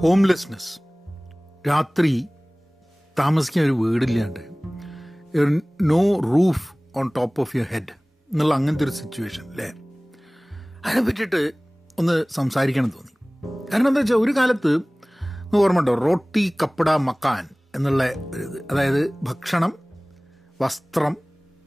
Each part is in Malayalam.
ഹോംലെസ്നെസ് രാത്രി താമസിക്കാൻ ഒരു വീടില്ലാണ്ട്. No roof on top of your head എന്നുള്ള അങ്ങനത്തെ ഒരു സിറ്റുവേഷൻ അല്ലേ അതിനെ പറ്റിയിട്ട് ഒന്ന് സംസാരിക്കണം തോന്നി. കാരണം എന്താ വെച്ചാൽ ഒരു കാലത്ത് ഓർമ്മ ഉണ്ടോ? റോട്ടി കപ്പട മക്കാൻ എന്നുള്ള ഇത്. അതായത് ഭക്ഷണം വസ്ത്രം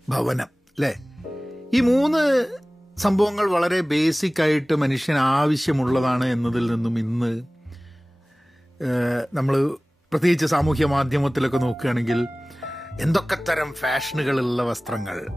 ഭവനം അല്ലേ ഈ മൂന്ന് സംഭവങ്ങൾ വളരെ ബേസിക് ആയിട്ട് മനുഷ്യന് ആവശ്യമുള്ളതാണ് എന്നതിൽ നിന്നും ഇന്ന് നമ്മൾ പ്രത്യേകിച്ച് സാമൂഹ്യ മാധ്യമത്തിലൊക്കെ നോക്കുകയാണെങ്കിൽ എന്തൊക്കെ തരം ഫാഷനുകളുള്ള വസ്ത്രങ്ങൾ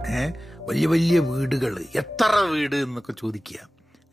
വലിയ വലിയ വീടുകൾ എത്ര വീട് എന്നൊക്കെ ചോദിക്കുക.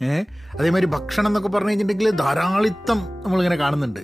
ഏ? അതേമാതിരി ഭക്ഷണം എന്നൊക്കെ പറഞ്ഞു കഴിഞ്ഞിട്ടുണ്ടെങ്കിൽ ധാരാളിത്തം നമ്മളിങ്ങനെ കാണുന്നുണ്ട്.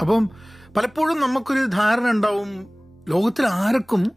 അപ്പം പലപ്പോഴും നമുക്കൊരു ധാരണ ഉണ്ടാവും ലോകത്തിൽ ആർക്കും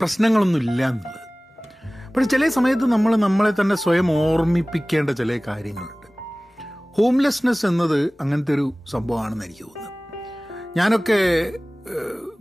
പ്രശ്നങ്ങളൊന്നും ഇല്ല എന്നുള്ളത്. പക്ഷെ ചില സമയത്ത് നമ്മൾ നമ്മളെ തന്നെ സ്വയം ഓർമ്മിപ്പിക്കേണ്ട ചില കാര്യങ്ങളുണ്ട് ഹോംലെസ്നെസ് എന്നത് അങ്ങനത്തെ ഒരു സംഭവമാണെന്ന് എനിക്ക് തോന്നുന്നത് ഞാനൊക്കെ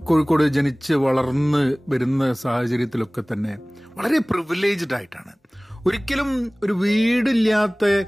കോഴിക്കോട് ജനിച്ച് വളർന്ന് വരുന്ന സാഹചര്യത്തിലൊക്കെ തന്നെ വളരെ പ്രിവിലേജ്ഡ് ആയിട്ടാണ്. ഒരിക്കലും ഒരു വീടില്ലാത്ത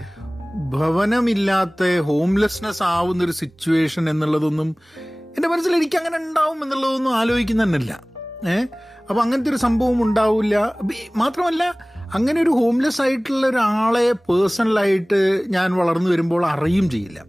ഭവനമില്ലാത്ത ഹോംലെസ്നെസ് ആവുന്ന ഒരു സിറ്റുവേഷൻ എന്നുള്ളതൊന്നും എന്റെ മനസ്സിൽ എനിക്ക് അങ്ങനെ ഉണ്ടാവും എന്നുള്ളതൊന്നും ആലോചിക്കുന്നില്ല ഏഹ് അപ്പം അങ്ങനത്തെ ഒരു സംഭവം ഉണ്ടാവില്ല. മാത്രമല്ല അങ്ങനെ ഒരു ഹോംലെസ് ആയിട്ടുള്ള ഒരാളെ പേഴ്സണലായിട്ട് ഞാൻ വളർന്നു വരുമ്പോൾ അറിയും ചെയ്യില്ല.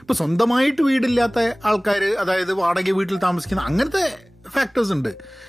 ഇപ്പോൾ സ്വന്തമായിട്ട് വീടില്ലാത്ത ആൾക്കാർ അതായത് വാടക വീട്ടിൽ താമസിക്കുന്ന അങ്ങനത്തെ ഫാക്ടേഴ്സ് ഉണ്ട്.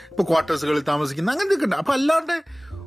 ഇപ്പോൾ ക്വാർട്ടേഴ്സുകളിൽ താമസിക്കുന്ന അങ്ങനത്തെ ഒക്കെ ഉണ്ട്. അപ്പോൾ അല്ലാണ്ട്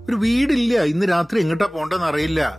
ഒരു വീടില്ല ഇന്ന് രാത്രി എങ്ങോട്ടാ പോകേണ്ടതെന്ന് അറിയില്ല.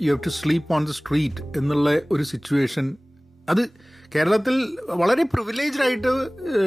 You have to sleep on the street എന്നുള്ള ഒരു സിറ്റുവേഷൻ അത് കേരളത്തിൽ വളരെ പ്രിവിലേജ്ഡ് ആയിട്ട്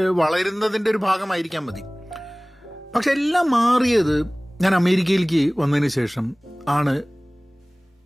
വളരുന്നതിന്റെ ഒരു ഭാഗമായിരിക്കാൻ മതി. പക്ഷെ എല്ലാം മാറിയത് ഞാൻ അമേരിക്കയിലേക്ക് വന്നതിന് ശേഷം ആണ്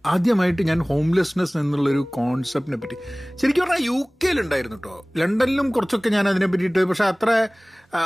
ആദ്യമായിട്ട് ഞാൻ ഹോംലെസ്നെസ് എന്നുള്ളൊരു കോൺസെപ്റ്റിനെ പറ്റി. ശരിക്കും പറഞ്ഞാൽ യു കെയിലുണ്ടായിരുന്നു കേട്ടോ ലണ്ടനിലും കുറച്ചൊക്കെ ഞാൻ അതിനെ പറ്റിയിട്ട് പക്ഷേ അത്ര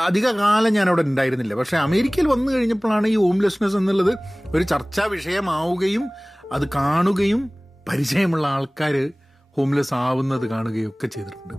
അധിക കാലം ഞാൻ അവിടെ ഉണ്ടായിരുന്നില്ല. പക്ഷേ അമേരിക്കയിൽ വന്നു കഴിഞ്ഞപ്പോഴാണ് ഈ ഹോംലെസ്നെസ് എന്നുള്ളത് ഒരു ചർച്ചാ വിഷയമാവുകയും അത് കാണുകയും പരിചയമുള്ള ആൾക്കാർ ഹോംലെസ് ആവുന്നത് കാണുകയും ഒക്കെ ചെയ്തിട്ടുണ്ട്.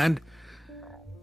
ആൻഡ്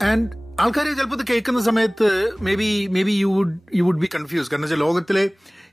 ആൻഡ് ആൾക്കാർ ചിലപ്പോൾ ഇത് കേൾക്കുന്ന സമയത്ത് maybe maybe you would you would be confuse കാരണം വെച്ചാൽ ലോകത്തിലെ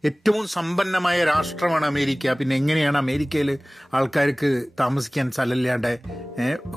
ഏറ്റവും സമ്പന്നമായ രാഷ്ട്രമാണ് അമേരിക്ക. പിന്നെ എങ്ങനെയാണ് അമേരിക്കയിൽ ആൾക്കാർക്ക് താമസിക്കാൻ സ്ഥലമില്ലാണ്ട്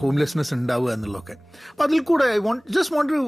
ഹോംലെസ്നെസ് ഉണ്ടാവുക എന്നുള്ളതൊക്കെ. അപ്പം അതിൽ കൂടെ I want just want to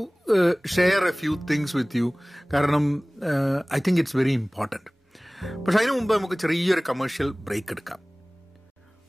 share a few things with you കാരണം I think it's very important പക്ഷെ അതിനു മുമ്പ് നമുക്ക് ചെറിയൊരു കമേഴ്ഷ്യൽ ബ്രേക്ക് എടുക്കാം.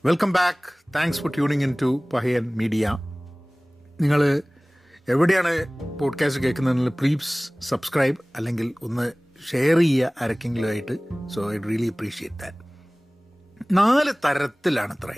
Welcome back thanks for tuning in to Pahayan Media നിങ്ങൾ എവിടെയാണ് പോഡ്കാസ്റ്റ് കേൾക്കുന്നതിൽ പ്ലീസ് സബ്സ്ക്രൈബ് അല്ലെങ്കിൽ ഒന്ന് ഷെയർ ചെയ്യുക ആരൊക്കെങ്കിലും ആയിട്ട് so I really appreciate that നാല് തരത്തിലാണ് അത്ര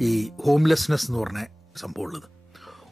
ഈ ഹോംലെസ്നെസ് എന്ന് പറഞ്ഞ സംഭവം ഉള്ളത്.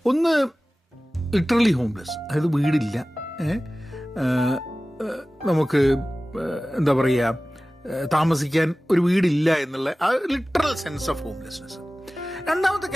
ഒന്ന് ലിറ്ററലി ഹോംലെസ് അതായത് വീടില്ല. നമുക്ക് എന്താ പറയുക താമസിക്കാൻ ഒരു വീടില്ല എന്നുള്ള ആ ലിറ്ററൽ സെൻസ് ഓഫ് ഹോംലെസ്നെസ് രണ്ടാമത്തെ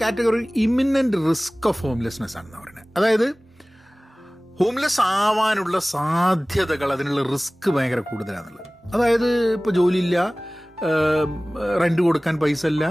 category imminent risk of homelessness ആണെന്ന് പറയുന്നത് അതായത് ഹോംലെസ് ആവാനുള്ള സാധ്യതകൾ അതിനുള്ള റിസ്ക് ഭയങ്കര കൂടുതലാണെന്നുള്ളത് അതായത് ഇപ്പോൾ ജോലിയില്ല റെന്റ് കൊടുക്കാൻ പൈസ ഇല്ല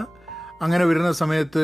അങ്ങനെ വരുന്ന സമയത്ത്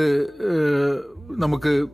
നമുക്ക്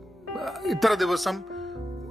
ഇത്ര ദിവസം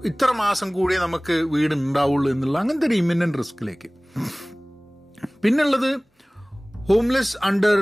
ഇത്ര മാസം കൂടിയേ നമുക്ക് വീട് ഉണ്ടാവുള്ളൂ എന്നുള്ള അങ്ങനത്തെ ഒരു ഇമിനന്റ് റിസ്കിലേക്ക് പിന്നുള്ളത് ഹോംലെസ് അണ്ടർ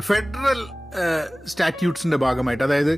ഫെഡറൽ സ്റ്റാറ്റ്യൂട്ട്സിന്റെ ഭാഗമായിട്ട് അതായത്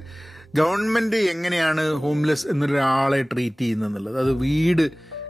ഗവൺമെന്റ് എങ്ങനെയാണ് ഹോംലെസ് എന്നൊരാളെ ട്രീറ്റ് ചെയ്യുന്നത് അത് വീട്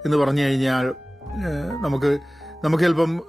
എന്ന് പറഞ്ഞു കഴിഞ്ഞാൽ നമുക്ക് നമുക്ക് ചിലപ്പം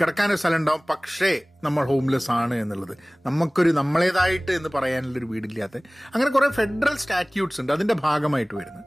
കിടക്കാനൊരു സ്ഥലം ഉണ്ടാവും പക്ഷേ നമ്മൾ ഹോംലെസ് ആണ് എന്നുള്ളത്. നമുക്കൊരു നമ്മളേതായിട്ട് എന്ന് പറയാനുള്ളൊരു വീടില്ലാത്ത. അങ്ങനെ കുറേ ഫെഡറൽ സ്റ്റാറ്റ്യൂട്ട്സ് ഉണ്ട് അതിന്റെ ഭാഗമായിട്ട് വരുന്നത്.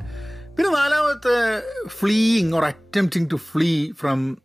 പിന്നെ നാലാമത്തെ fleeing or attempting to flee from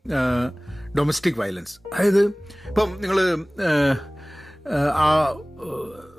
domestic violence അതായത് ഇപ്പം നിങ്ങൾ ആ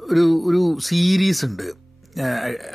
ഒരു ഒരു സീരീസ് ഉണ്ട്.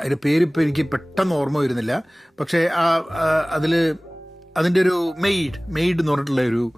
അതിന്റെ പേരിപ്പോൾ എനിക്ക് പെട്ടെന്ന് ഓർമ്മ വരുന്നില്ല. പക്ഷേ ആ അതിൽ അതിന്റെ ഒരു മെയ്ഡ് മെയ്ഡ് എന്ന് പറഞ്ഞിട്ടുള്ള ഒരു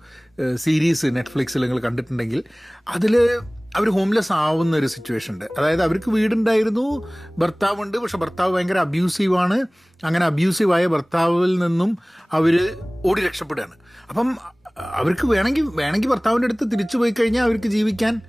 സീരീസ് നെറ്റ്ഫ്ലിക്സിൽ നിങ്ങൾ കണ്ടിട്ടുണ്ടെങ്കിൽ അതിൽ അവർ ഹോംലെസ് ആവുന്ന ഒരു സിറ്റുവേഷൻ ഉണ്ട്. അതായത് അവർക്ക് വീടുണ്ടായിരുന്നു ഭർത്താവുണ്ട് പക്ഷെ ഭർത്താവ് ഭയങ്കര അബ്യൂസീവാണ് അങ്ങനെ അബ്യൂസീവായ ഭർത്താവിൽ നിന്നും അവർ ഓടി രക്ഷപ്പെടുകയാണ്. അപ്പം അവർക്ക് വേണമെങ്കിൽ വേണമെങ്കിൽ ഭർത്താവിന്റെ അടുത്ത് തിരിച്ചു പോയി കഴിഞ്ഞാൽ അവർക്ക് ജീവിക്കാൻ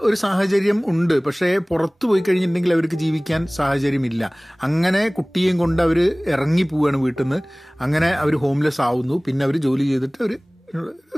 ഒരു സാഹചര്യം ഉണ്ട്. പക്ഷേ പുറത്തു പോയി കഴിഞ്ഞിട്ടുണ്ടെങ്കിൽ അവർക്ക് ജീവിക്കാൻ സാഹചര്യമില്ല. അങ്ങനെ കുട്ടിയെയും കൊണ്ട് അവർ ഇറങ്ങി പോവുകയാണ് വീട്ടിൽ നിന്ന്. അങ്ങനെ അവർ ഹോംലെസ് ആവുന്നു. പിന്നെ അവർ ജോലി ചെയ്തിട്ട് ഒരു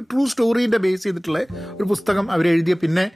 ട്രൂ സ്റ്റോറീന്റെ ബേസ് ചെയ്തിട്ടുള്ള ഒരു പുസ്തകം അവരെഴുതിയ പിന്നെ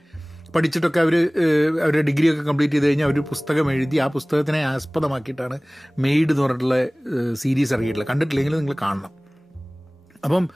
പഠിച്ചിട്ടൊക്കെ അവർ അവരുടെ ഡിഗ്രിയൊക്കെ കംപ്ലീറ്റ് ചെയ്ത് കഴിഞ്ഞാൽ അവർ പുസ്തകം എഴുതി ആ പുസ്തകത്തിനെ ആസ്പദമാക്കിയിട്ടാണ് മെയ്ഡ് എന്ന് പറഞ്ഞിട്ടുള്ള സീരീസ് ഇറങ്ങിയിട്ടുള്ളത്. കണ്ടിട്ടില്ലെങ്കിൽ നിങ്ങൾ കാണണം. അപ്പം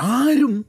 ആരും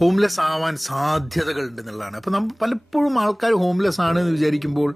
ഹോംലെസ് ആവാൻ സാധ്യതകളുണ്ട് എന്നുള്ളതാണ്. അപ്പോൾ നമ്മൾ പലപ്പോഴും ആൾക്കാർ ഹോംലെസ് ആണ് എന്ന് വിചാരിക്കുമ്പോൾ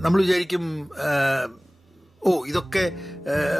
നമ്മൾ വിചാരിക്കും ഓ ഇതൊക്കെ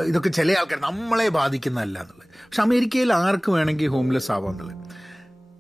ഇതൊക്കെ ചില ആൾക്കാർ നമ്മളെ ബാധിക്കുന്നതല്ല എന്നുള്ളത്. പക്ഷെ അമേരിക്കയിൽ ആർക്ക് വേണമെങ്കിൽ ഹോംലെസ് ആവാം എന്നുള്ളത്?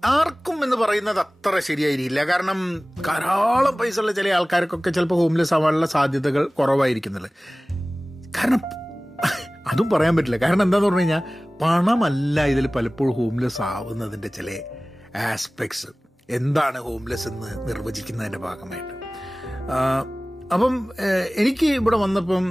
ആർക്കും എന്ന് പറയുന്നത് അത്ര ശരിയായിരിക്കില്ല. കാരണം ധാരാളം പൈസ ഉള്ള ചില ആൾക്കാർക്കൊക്കെ ചിലപ്പോൾ ഹോംലെസ് ആവാനുള്ള സാധ്യതകൾ കുറവായിരിക്കുന്നുള്ളത് കാരണം അതും പറയാൻ പറ്റില്ല. കാരണം എന്താന്ന് പറഞ്ഞു കഴിഞ്ഞാൽ പണമല്ല ഇതിൽ പലപ്പോഴും ഹോംലെസ് ആവുന്നതിന്റെ ചില ആസ്പെക്ട്സ് എന്താണ് ഹോംലെസ് എന്ന് നിർവചിക്കുന്നതിന്റെ ഭാഗമായിട്ട്. അപ്പം എനിക്ക് ഇവിടെ വന്നപ്പം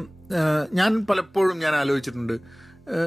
ഞാൻ പലപ്പോഴും ഞാൻ ആലോചിച്ചിട്ടുണ്ട്.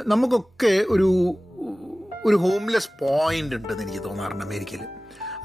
നമുക്കൊക്കെ ഒരു ഒരു ഹോംലെസ് പോയിന്റ് ഉണ്ടെന്ന് എനിക്ക് തോന്നാറുണ്ട് അമേരിക്കയിൽ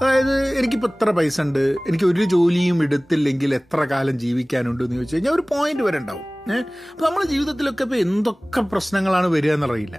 അതായത് എനിക്കിപ്പോൾ എത്ര പൈസ ഉണ്ട് എനിക്ക് ഒരു ജോലിയും എടുത്തില്ലെങ്കിൽ എത്ര കാലം ജീവിക്കാനുണ്ട് എന്ന് ചോദിച്ചു കഴിഞ്ഞാൽ ഒരു പോയിന്റ് വരെ ഉണ്ടാവും. ഏഹ് അപ്പോൾ നമ്മുടെ ജീവിതത്തിലൊക്കെ ഇപ്പോൾ എന്തൊക്കെ പ്രശ്നങ്ങളാണ് വരിക എന്നറിയില്ല.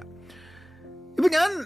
ഇപ്പം ഞാൻ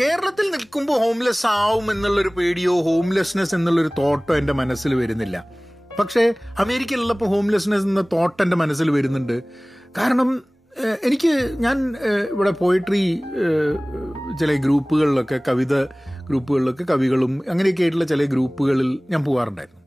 കേരളത്തിൽ നിൽക്കുമ്പോൾ ഹോംലെസ് ആവും എന്നുള്ളൊരു പേടിയോ ഹോംലെസ്നെസ് എന്നുള്ളൊരു തോട്ടോ എന്റെ മനസ്സിൽ വരുന്നില്ല. പക്ഷേ അമേരിക്കയിലുള്ളപ്പോൾ ഹോംലെസ്നെസ് എന്ന തോട്ട് എന്റെ മനസ്സിൽ വരുന്നുണ്ട്. കാരണം എനിക്ക് ഞാൻ ഇവിടെ പോയിട്രി ചില ഗ്രൂപ്പുകളിലൊക്കെ കവിത ഗ്രൂപ്പുകളിലൊക്കെ കവികളും അങ്ങനെയൊക്കെ ആയിട്ടുള്ള ചില ഗ്രൂപ്പുകളിൽ ഞാൻ പോകാറുണ്ടായിരുന്നു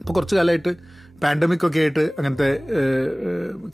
അപ്പോൾ കുറച്ച് കാലമായിട്ട് പാൻഡമിക് ഒക്കെ ആയിട്ട് അങ്ങനത്തെ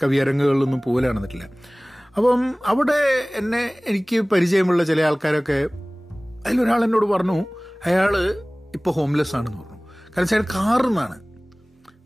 കവിയരങ്ങുകളിലൊന്നും പോകലാണ് അപ്പം അവിടെ എന്നെ എനിക്ക് പരിചയമുള്ള ചില ആൾക്കാരൊക്കെ അതിലൊരാൾ എന്നോട് പറഞ്ഞു അയാൾ ഇപ്പോൾ ഹോംലെസ് ആണെന്ന് പറഞ്ഞു. കാരണം വെച്ചാൽ കാറിൽ നിന്നാണ്.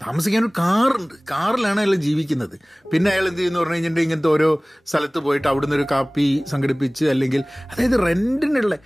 താമസിക്കാൻ ഒരു കാറുണ്ട് കാറിലാണ് അയാൾ ജീവിക്കുന്നത്. പിന്നെ അയാൾ എന്ത് ചെയ്യുന്നു പറഞ്ഞു കഴിഞ്ഞിട്ടുണ്ടെങ്കിൽ ഇങ്ങനത്തെ ഓരോ സ്ഥലത്ത് പോയിട്ട് അവിടുന്ന് ഒരു കാപ്പി സംഘടിപ്പിച്ച് അല്ലെങ്കിൽ അതായത് റെന്റിനുള്ള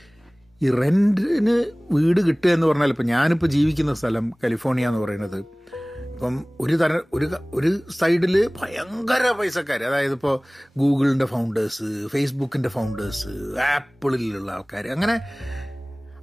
ഈ റെന്റിന് വീട് കിട്ടുക എന്ന് പറഞ്ഞാൽ ഇപ്പം ഞാനിപ്പോൾ ജീവിക്കുന്ന സ്ഥലം കാലിഫോർണിയ എന്ന് പറയുന്നത്. ഇപ്പം ഒരു തര ഒരു ഒരു സൈഡിൽ ഭയങ്കര പൈസക്കാർ അതായത് ഇപ്പോൾ ഗൂഗിളിന്റെ ഫൗണ്ടേഴ്സ് ഫേസ്ബുക്കിന്റെ ഫൗണ്ടേഴ്സ് ആപ്പിളിലുള്ള ആൾക്കാർ അങ്ങനെ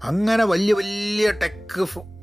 അങ്ങനെ വലിയ വലിയ ടെക്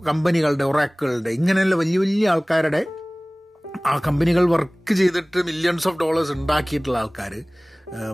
കമ്പനികളുടെ ഒറാക്കളുടെ ഇങ്ങനെയുള്ള വലിയ വലിയ ആൾക്കാരുടെ ആ കമ്പനികൾ വർക്ക് ചെയ്തിട്ട് മില്യൺസ് ഓഫ് ഡോളേഴ്സ് ഉണ്ടാക്കിയിട്ടുള്ള ആൾക്കാർ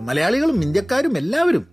മലയാളികളും ഇന്ത്യക്കാരും എല്ലാവരും.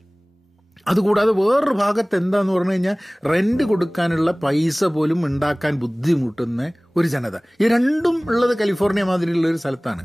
അതുകൂടാതെ വേറൊരു ഭാഗത്ത് എന്താന്ന് പറഞ്ഞു കഴിഞ്ഞാൽ റെന്റ് കൊടുക്കാനുള്ള പൈസ പോലും ഉണ്ടാക്കാൻ ബുദ്ധിമുട്ടുന്ന ഒരു ജനത. ഈ രണ്ടും ഉള്ളത് കാലിഫോർണിയ മാതിരിയുള്ള ഒരു സ്ഥലത്താണ്.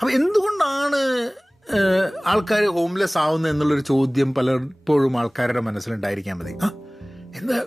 അപ്പം എന്തുകൊണ്ടാണ് ആൾക്കാർ ഹോംലെസ് ആവുന്ന എന്നുള്ളൊരു ചോദ്യം പലപ്പോഴും ആൾക്കാരുടെ മനസ്സിലുണ്ടായിരിക്കാൻ മതി എന്താ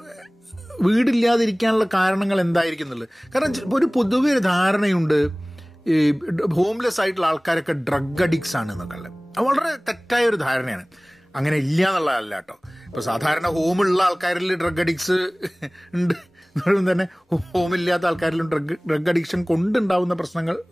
വീടില്ലാതിരിക്കാനുള്ള കാരണങ്ങൾ എന്തായിരിക്കും എന്നുള്ളത്? കാരണം ഒരു പൊതുവെ ഒരു ധാരണയുണ്ട് ഈ ഹോംലെസ് ആയിട്ടുള്ള ആൾക്കാരൊക്കെ ഡ്രഗ് അഡിക്സ് ആണ് എന്നൊക്കെ ഉള്ളത്. അത് വളരെ തെറ്റായ ഒരു ധാരണയാണ്. അങ്ങനെ ഇല്ല എന്നുള്ളതല്ല കേട്ടോ. ഇപ്പോൾ സാധാരണ ഹോമുള്ള ആൾക്കാരിൽ ഡ്രഗ് അഡിക്സ് ഉണ്ട്. അതുപോലെ തന്നെ ഹോമില്ലാത്ത ആൾക്കാരിലും ഡ്രഗ് ഡ്രഗ് അഡിക്ഷൻ കൊണ്ടുണ്ടാവുന്ന പ്രശ്നങ്ങൾ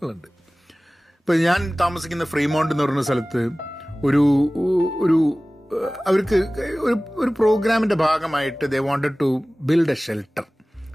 ഉണ്ട് ഇപ്പം ഞാൻ താമസിക്കുന്ന ഫ്രീമൗണ്ട് എന്ന് പറയുന്ന സ്ഥലത്ത് ഒരു ഒരു അവർക്ക് ഒരു ഒരു പ്രോഗ്രാമിന്റെ ഭാഗമായിട്ട് they wanted to build a shelter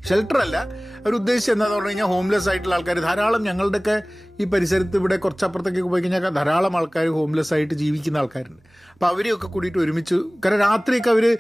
shelter അല്ല അവരുദ്ദേശിച്ചത് എന്താന്ന് പറഞ്ഞു കഴിഞ്ഞാൽ ഹോംലെസ് ആയിട്ടുള്ള ആൾക്കാർ ധാരാളം ഞങ്ങളുടെയൊക്കെ ഈ പരിസരത്ത് ഇവിടെ കുറച്ചപ്പുറത്തേക്ക് പോയി കഴിഞ്ഞാൽ ധാരാളം ആൾക്കാർ ഹോംലെസ് ആയിട്ട് ജീവിക്കുന്ന ആൾക്കാരുണ്ട്. അപ്പോൾ അവരെയൊക്കെ കൂടിയിട്ട് ഒരുമിച്ച് കാരണം രാത്രിയൊക്കെ അവർ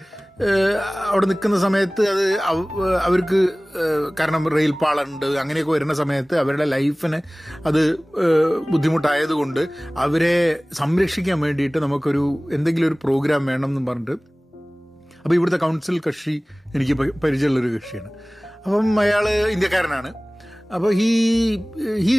അവിടെ നിൽക്കുന്ന സമയത്ത് അത് അവ- അവർക്ക് കാരണം റെയിൽ പാളുണ്ട് അങ്ങനെയൊക്കെ വരുന്ന സമയത്ത് അവരുടെ ലൈഫിന് അത് ബുദ്ധിമുട്ടായതുകൊണ്ട് അവരെ സംരക്ഷിക്കാൻ വേണ്ടിയിട്ട് നമുക്കൊരു എന്തെങ്കിലും ഒരു പ്രോഗ്രാം വേണം എന്ന് പറഞ്ഞിട്ട്. അപ്പോൾ ഇവിടുത്തെ കൗൺസിൽ കക്ഷി എനിക്ക് പരിചയമുള്ളൊരു കക്ഷിയാണ്. അപ്പം അയാൾ ഇന്ത്യക്കാരനാണ്. അപ്പോൾ ഹീ ഹീ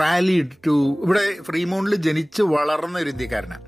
റാലിഡ് ടു ഇവിടെ ഫ്രീമോണിൽ ജനിച്ച് വളർന്ന ഒരു ഇന്ത്യക്കാരനാണ്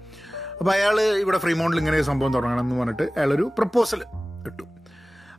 അപ്പോൾ അയാൾ ഇവിടെ ഫ്രീമോണിൽ ഇങ്ങനെ ഒരു സംഭവം തുടങ്ങണം എന്ന് പറഞ്ഞിട്ട് അയാളൊരു പ്രപ്പോസൽ ഇട്ടു.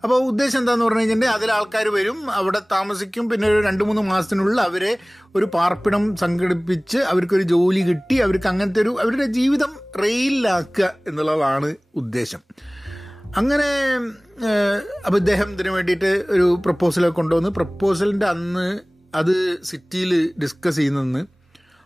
അപ്പോൾ ഉദ്ദേശം എന്താന്ന് പറഞ്ഞു കഴിഞ്ഞിട്ടുണ്ടെങ്കിൽ അതിൽ ആൾക്കാർ വരും അവിടെ താമസിക്കും. പിന്നെ ഒരു രണ്ട് മൂന്ന് മാസത്തിനുള്ളിൽ അവരെ ഒരു പാർപ്പിടം സംഘടിപ്പിച്ച് അവർക്കൊരു ജോലി കിട്ടി. അവർക്ക് അങ്ങനത്തെ ഒരു അവരുടെ ജീവിതം റെയിലാക്കുക എന്നുള്ളതാണ് ഉദ്ദേശം. അങ്ങനെ അപ്പോൾ ഇദ്ദേഹം ഇതിനു വേണ്ടിയിട്ട് ഒരു പ്രപ്പോസലൊക്കെ കൊണ്ടുവന്ന് പ്രപ്പോസലിന്റെ അന്ന് അത് സിറ്റിയിൽ ഡിസ്കസ് ചെയ്യുന്നതെന്ന്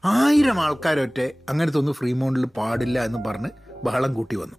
ആയിരം ആൾക്കാരൊറ്റെ അങ്ങനത്തെ ഒന്നും ഫ്രീമോണ്ടിൽ പാടില്ല എന്ന് പറഞ്ഞ് ബഹളം കൂട്ടി വന്നു.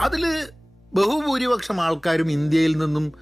അതിൽ ബഹുഭൂരിപക്ഷം ആൾക്കാരും ഇന്ത്യയിൽ നിന്നും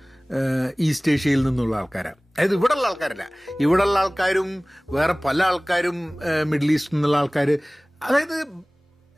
ഈസ്റ്റ് ഏഷ്യയിൽ നിന്നുള്ള ആൾക്കാരാണ്. അതായത് ഇവിടെയുള്ള ആൾക്കാരല്ല. ഇവിടെയുള്ള ആൾക്കാരും വേറെ പല ആൾക്കാരും മിഡിൽ ഈസ്റ്റിൽ നിന്നുള്ള ആൾക്കാർ അതായത്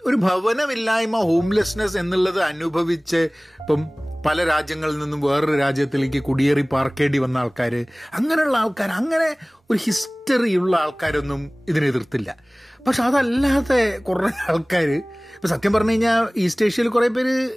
ഒരു ഭവനമില്ലായ്മ ഹോംലെസ്നെസ് എന്നുള്ളത് അനുഭവിച്ച് ഇപ്പം പല രാജ്യങ്ങളിൽ നിന്നും വേറൊരു രാജ്യത്തിലേക്ക് കുടിയേറി പാർക്കേണ്ടി വന്ന ആൾക്കാർ അങ്ങനെയുള്ള ആൾക്കാർ അങ്ങനെ ഒരു ഹിസ്റ്ററിയുള്ള ആൾക്കാരൊന്നും ഇതിനെ എതിർത്തില്ല. പക്ഷെ അതല്ലാതെ കുറേ ആൾക്കാർ ഇപ്പം സത്യം പറഞ്ഞു കഴിഞ്ഞാൽ ഈസ്റ്റ് ഏഷ്യയിൽ കുറേ പേര്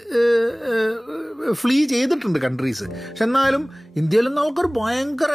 ഫ്ലീ ചെയ്തിട്ടുണ്ട് കൺട്രീസ് പക്ഷെ എന്നാലും ഇന്ത്യയിലൊന്നും ആൾക്കാർ ഭയങ്കര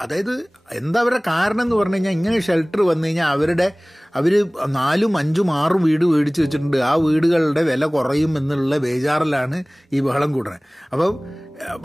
അതായത് എന്താ അവരുടെ കാരണം എന്ന് പറഞ്ഞു കഴിഞ്ഞാൽ ഇങ്ങനെ ഷെൽട്ടർ വന്നു കഴിഞ്ഞാൽ അവരുടെ അവർ നാലും അഞ്ചും ആറും വീട് മേടിച്ച് വെച്ചിട്ടുണ്ട്. ആ വീടുകളുടെ വില കുറയും എന്നുള്ള ബേജാറിലാണ് ഈ ബഹളം കൂടുന്നത് അപ്പം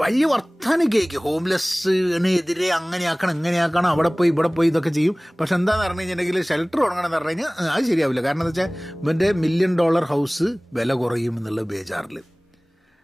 വലിയ വർത്താനം കേക്ക് ഹോംലെസ്സിനെതിരെ അങ്ങനെയാക്കണം എങ്ങനെയാക്കണം അവിടെ പോയി ഇവിടെ പോയി ഇതൊക്കെ ചെയ്യും. പക്ഷെ എന്താന്ന് പറഞ്ഞു കഴിഞ്ഞിട്ടുണ്ടെങ്കിൽ ഷെൽട്ടർ തുടങ്ങണം എന്ന് പറഞ്ഞു കഴിഞ്ഞാൽ അത് ശരിയാവില്ല. കാരണം എന്താ വെച്ചാൽ ഇവന്റെ മില്യൺ ഡോളർ ഹൗസ് വില കുറയും എന്നുള്ള ബേജാറിൽ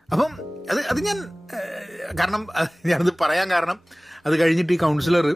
അപ്പം അത് അത് ഞാൻ കാരണം ഞാനത് പറയാൻ കാരണം അത് കഴിഞ്ഞിട്ട് ഈ കൗൺസിലർ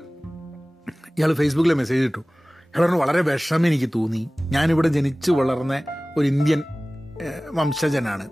ഇയാൾ ഫേസ്ബുക്കിൽ മെസ്സേജ് ഇട്ടു. പറഞ്ഞു വളരെ വിഷമം എനിക്ക് തോന്നി. ഞാനിവിടെ ജനിച്ചു വളർന്ന ഒരു ഇന്ത്യൻ വംശജനാണ്.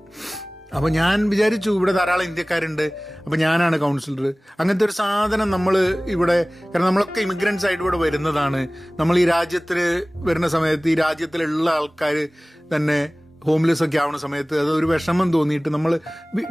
അപ്പോൾ ഞാൻ വിചാരിച്ചു ഇവിടെ ധാരാളം ഇന്ത്യക്കാരുണ്ട്. അപ്പോൾ ഞാനാണ് കൗൺസിലർ. അങ്ങനത്തെ ഒരു സാധനം നമ്മൾ ഇവിടെ കാരണം നമ്മളൊക്കെ ഇമിഗ്രൻസ് ആയിട്ട് ഇവിടെ വരുന്നതാണ്. നമ്മൾ ഈ രാജ്യത്തിൽ വരുന്ന സമയത്ത് ഈ രാജ്യത്തിലുള്ള ആൾക്കാർ തന്നെ ഹോംലെസ് ഒക്കെ ആവുന്ന സമയത്ത് അത് ഒരു വിഷമം തോന്നിയിട്ട് നമ്മൾ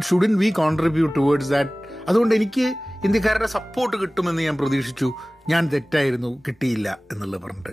shouldn't we contribute towards that അതുകൊണ്ട് എനിക്ക് ഇന്ത്യക്കാരുടെ സപ്പോർട്ട് കിട്ടുമെന്ന് ഞാൻ പ്രതീക്ഷിച്ചു. ഞാൻ തെറ്റായിരുന്നു കിട്ടിയില്ല എന്നുള്ളത് പറഞ്ഞിട്ട്.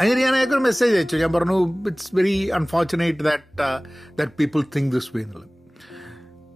അങ്ങനെ ഞാൻ അയാൾക്കൊരു മെസ്സേജ് അയച്ചു. ഞാൻ പറഞ്ഞു it's very unfortunate that that people think this way എന്നുള്ളത്.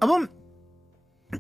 അപ്പം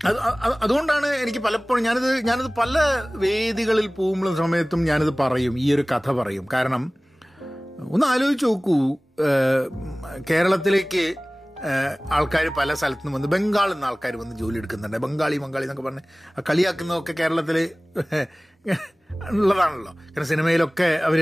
അത് അതുകൊണ്ടാണ് എനിക്ക് പലപ്പോഴും ഞാനിത് ഞാനിത് പല വേദികളിൽ പോകുമ്പോഴും സമയത്തും ഞാനിത് പറയും ഈ ഒരു കഥ പറയും. കാരണം ഒന്ന് ആലോചിച്ച് നോക്കൂ. കേരളത്തിലേക്ക് ആൾക്കാർ പല സ്ഥലത്തു നിന്ന് വന്ന് ബംഗാളിൽ നിന്ന് ആൾക്കാർ വന്ന് ജോലി എടുക്കുന്നുണ്ട്. ബംഗാളി ബംഗാളി എന്നൊക്കെ പറഞ്ഞ് കളിയാക്കുന്നതൊക്കെ കേരളത്തിൽ ഉള്ളതാണല്ലോ. കാരണം സിനിമയിലൊക്കെ അവർ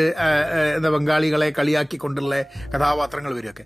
എന്താ ബംഗാളികളെ കളിയാക്കിക്കൊണ്ടുള്ള കഥാപാത്രങ്ങൾ വരികയൊക്കെ.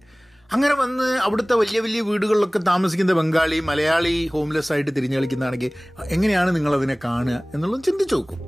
അങ്ങനെ വന്ന് അവിടുത്തെ വലിയ വലിയ വീടുകളിലൊക്കെ താമസിക്കുന്ന ബംഗാളി മലയാളി ഹോംലെസ് ആയിട്ട് തിരിഞ്ഞു കളിക്കുന്നതാണെങ്കിൽ എങ്ങനെയാണ് നിങ്ങളതിനെ കാണുക എന്നുള്ളത് ചിന്തിച്ചു നോക്കും.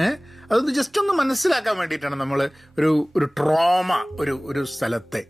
ഏഹ് അതൊന്ന് ജസ്റ്റ് ഒന്ന് മനസ്സിലാക്കാൻ വേണ്ടിയിട്ടാണ് നമ്മൾ ഒരു ഒരു ട്രോമ ഒരു ഒരു സ്ഥലത്തെ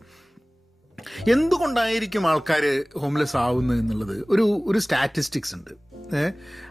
എന്തുകൊണ്ടായിരിക്കും ആൾക്കാർ ഹോംലെസ് ആവുന്നത് എന്നുള്ളത്? ഒരു ഒരു സ്റ്റാറ്റിസ്റ്റിക്സ് ഉണ്ട്.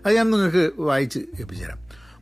അത് ഞാൻ നിങ്ങൾക്ക് വായിച്ച് ഏൽപ്പിച്ചു തരാം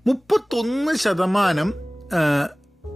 മുപ്പത്തൊന്ന് ശതമാനം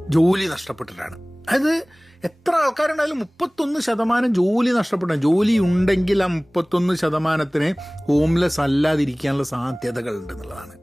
ജോലി നഷ്ടപ്പെട്ടിട്ടാണ്. അതായത് എത്ര ആൾക്കാരുണ്ടായാലും മുപ്പത്തൊന്ന് ശതമാനം ജോലി നഷ്ടപ്പെട്ട ജോലി ഉണ്ടെങ്കിൽ ആ മുപ്പത്തൊന്ന് ശതമാനത്തിന് ഹോംലെസ് അല്ലാതിരിക്കാനുള്ള സാധ്യതകൾ ഉണ്ട് എന്നുള്ളതാണ്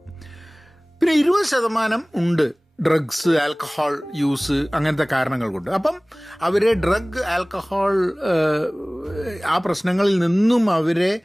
പിന്നെ ഇരുപത് ശതമാനം ഉണ്ട്. ഡ്രഗ്സ് ആൽക്കഹോൾ യൂസ് അങ്ങനത്തെ കാരണങ്ങൾ കൊണ്ട് അപ്പം അവരെ ഡ്രഗ് ആൽക്കഹോൾ ആ പ്രശ്നങ്ങളിൽ നിന്നും അവരെ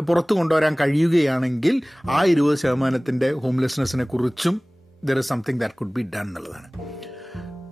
പുറത്തു കൊണ്ടുവരാൻ കഴിയുകയാണെങ്കിൽ ആ ഇരുപത് ശതമാനത്തിന്റെ ഹോംലെസ്നെസ്സിനെ കുറിച്ചും there is something that could be done എന്നുള്ളതാണ്.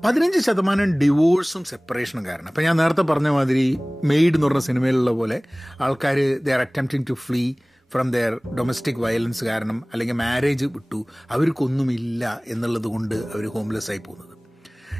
പതിനഞ്ച് ശതമാനം ഡിവോഴ്സും സെപ്പറേഷനും കാരണം. അപ്പം ഞാൻ നേരത്തെ പറഞ്ഞ മാതിരി മെയ്ഡ് എന്ന് പറഞ്ഞ സിനിമയിലുള്ള പോലെ ആൾക്കാർ they are attempting to flee from their domestic violence കാരണം അല്ലെങ്കിൽ മാരേജ് വിട്ടു. അവർക്കൊന്നുമില്ല എന്നുള്ളത് കൊണ്ട് അവർ ഹോംലെസ് ആയി പോകുന്നത്.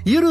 ഈ ഒരു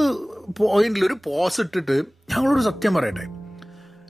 പോയിന്റിൽ ഒരു പോസ് ഇട്ടിട്ട് ഞങ്ങളൊരു സത്യം പറയട്ടെ.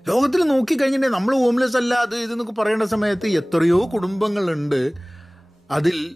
ലോകത്തിൽ നോക്കിക്കഴിഞ്ഞിട്ടുണ്ടെങ്കിൽ നമ്മൾ ഹോംലെസ് അല്ല അത് ഇതെന്നൊക്കെ പറയേണ്ട സമയത്ത് എത്രയോ കുടുംബങ്ങളുണ്ട്. അതിൽ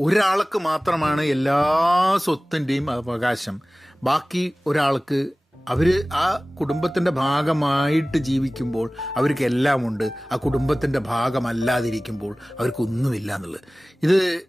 ഒരാൾക്ക് മാത്രമാണ് എല്ലാ സ്വത്തിന്റെയും അവകാശം. ബാക്കി ഒരാൾക്ക് അവർ ആ കുടുംബത്തിന്റെ ഭാഗമായിട്ട് ജീവിക്കുമ്പോൾ അവർക്ക് എല്ലാം ഉണ്ട് ആ കുടുംബത്തിന്റെ ഭാഗമല്ലാതിരിക്കുമ്പോൾ അവർക്കൊന്നുമില്ല എന്നുള്ളത്. ഇത്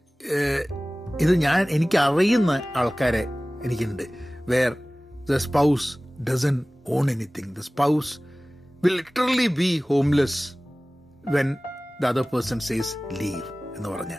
ഇത് ഞാൻ എനിക്ക് അറിയുന്ന ആൾക്കാരെ എനിക്കുണ്ട്. Where the spouse doesn't own anything. The spouse will literally be homeless when the other person says leave എന്ന് പറഞ്ഞ.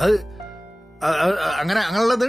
അത് അങ്ങനെ അങ്ങനെയുള്ളത്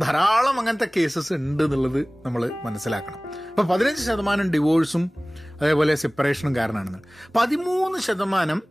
ധാരാളം അങ്ങനത്തെ കേസസ് ഉണ്ട് എന്നുള്ളത് നമ്മൾ മനസ്സിലാക്കണം. അപ്പോൾ പതിനഞ്ച് ശതമാനം ഡിവോഴ്സും അതേപോലെ സെപ്പറേഷനും കാരണമാണെന്ന് പതിമൂന്ന് ശതമാനം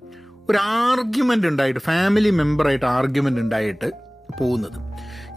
ഒരു ആർഗ്യുമെന്റ് ഉണ്ടായിട്ട് ഫാമിലി മെമ്പറായിട്ട് ആർഗ്യുമെന്റ് ഉണ്ടായിട്ട് പോകുന്നത്.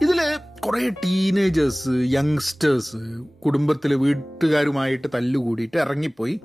ഇതിൽ കുറേ ടീനേജേഴ്സ് യങ്സ്റ്റേഴ്സ് കുടുംബത്തിൽ വീട്ടുകാരുമായിട്ട് തല്ലുകൂടിയിട്ട് ഇറങ്ങിപ്പോയി.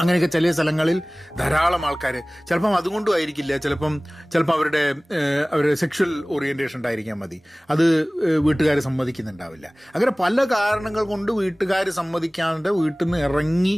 അങ്ങനെയൊക്കെ ചില സ്ഥലങ്ങളിൽ ധാരാളം ആൾക്കാർ ചിലപ്പം അതുകൊണ്ടും ആയിരിക്കില്ല. ചിലപ്പം ചിലപ്പോൾ അവരുടെ അവരുടെ സെക്ഷൽ ഓറിയന്റേഷൻ ഉണ്ടായിരിക്കാൻ മതി. അത് വീട്ടുകാർ സമ്മതിക്കുന്നുണ്ടാവില്ല. അങ്ങനെ പല കാരണങ്ങൾ കൊണ്ട് വീട്ടുകാർ സമ്മതിക്കാണ്ട് വീട്ടിൽ നിന്ന് ഇറങ്ങി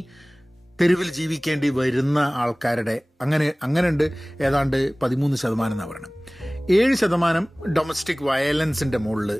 തെരുവിൽ ജീവിക്കേണ്ടി വരുന്ന ആൾക്കാരുടെ അങ്ങനെ അങ്ങനെയുണ്ട്. ഏതാണ്ട് പതിമൂന്ന് ശതമാനം എന്നാണ് പറയുന്നത്. ഏഴ് ശതമാനം ഡൊമസ്റ്റിക് വയലൻസിന്റെ മുകളിൽ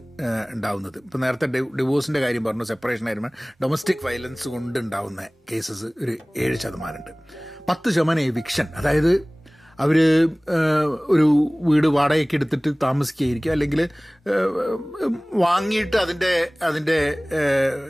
ഉണ്ടാവുന്നത്. ഇപ്പം നേരത്തെ ഡിവോഴ്സിന്റെ കാര്യം പറഞ്ഞു സെപ്പറേഷൻ ആയിരുന്നു. ഡൊമസ്റ്റിക് വയലൻസ് കൊണ്ട് ഉണ്ടാവുന്ന കേസസ് ഒരു ഏഴ് ശതമാനമുണ്ട്. പത്ത് ശതമാനം എവിക്ഷൻ അതായത് അവർ ഒരു വീട് വാടകയ്ക്ക് എടുത്തിട്ട് താമസിക്കുകയായിരിക്കും. അല്ലെങ്കിൽ വാങ്ങിയിട്ട് അതിന്റെ അതിന്റെ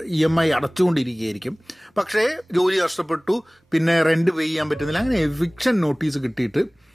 ഇ എം ഐ അടച്ചുകൊണ്ടിരിക്കുകയായിരിക്കും. പക്ഷേ ജോലി നഷ്ടപ്പെട്ടു. പിന്നെ റെന്റ് പേ ചെയ്യാൻ പറ്റുന്നില്ല. അങ്ങനെ എവിക്ഷൻ നോട്ടീസ് കിട്ടിയിട്ട്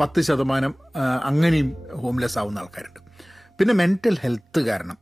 പത്ത് ശതമാനം അങ്ങനെയും ഹോംലെസ് ആവുന്ന ആൾക്കാരുണ്ട്. പിന്നെ മെന്റൽ ഹെൽത്ത് കാരണം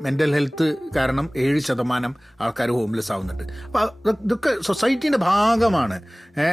മെന്റൽ ഹെൽത്ത് കാരണം ഏഴ് ശതമാനം ആൾക്കാർ ഹോംലെസ് ആവുന്നുണ്ട്. അപ്പോൾ ഇതൊക്കെ സൊസൈറ്റീന്റെ ഭാഗമാണ്.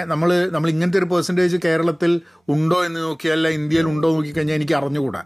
നമ്മൾ നമ്മൾ ഇങ്ങനത്തെ ഒരു പെർസെന്റേജ് കേരളത്തിൽ ഉണ്ടോ എന്ന് നോക്കിയല്ല ഇന്ത്യയിൽ ഉണ്ടോ നോക്കിക്കഴിഞ്ഞാൽ എനിക്ക് അറിഞ്ഞുകൂടാ.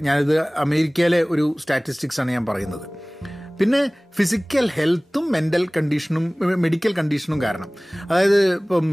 ഞാനിത് അമേരിക്കയിലെ ഒരു സ്റ്റാറ്റിസ്റ്റിക്സാണ് ഞാൻ പറയുന്നത്. പിന്നെ ഫിസിക്കൽ ഹെൽത്തും മെന്റൽ കണ്ടീഷനും മെഡിക്കൽ കണ്ടീഷനും കാരണം. അതായത് ഇപ്പം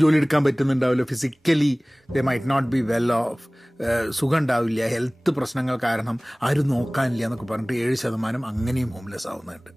ജോലി എടുക്കാൻ പറ്റുന്നുണ്ടാവില്ല. Physically they might not be well off സുഖം ഉണ്ടാവില്ല ഹെൽത്ത് പ്രശ്നങ്ങൾ കാരണം ആരും നോക്കാനില്ല എന്നൊക്കെ പറഞ്ഞിട്ട് ഏഴ് ശതമാനം അങ്ങനെയും ഹോംലെസ് ആവുന്നുണ്ട്.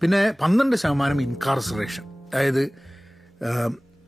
പിന്നെ പന്ത്രണ്ട് ശതമാനം ഇൻകാർസറേഷൻ അതായത്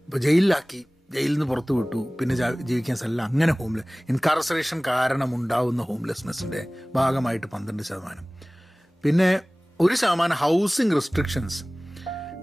ഇപ്പോൾ ജയിലിലാക്കി ജയിലിൽ നിന്ന് പുറത്തു വിട്ടു പിന്നെ ജീവിക്കാൻ സ്ഥലം അങ്ങനെ ഹോംലെസ് ഇൻകാർസറേഷൻ കാരണം ഉണ്ടാവുന്ന ഹോംലെസ്നെസ്സിന്റെ ഭാഗമായിട്ട് പന്ത്രണ്ട് ശതമാനം. പിന്നെ ഒരു ശതമാനം ഹൗസിംഗ് റെസ്ട്രിക്ഷൻസ്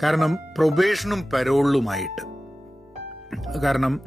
കാരണം പ്രൊബേഷനും പരോളിലുമായിട്ട് കാരണം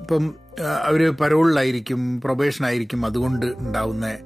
ഇപ്പം അവർ പരോളിലായിരിക്കും പ്രൊബേഷനായിരിക്കും അതുകൊണ്ട് ഉണ്ടാവുന്ന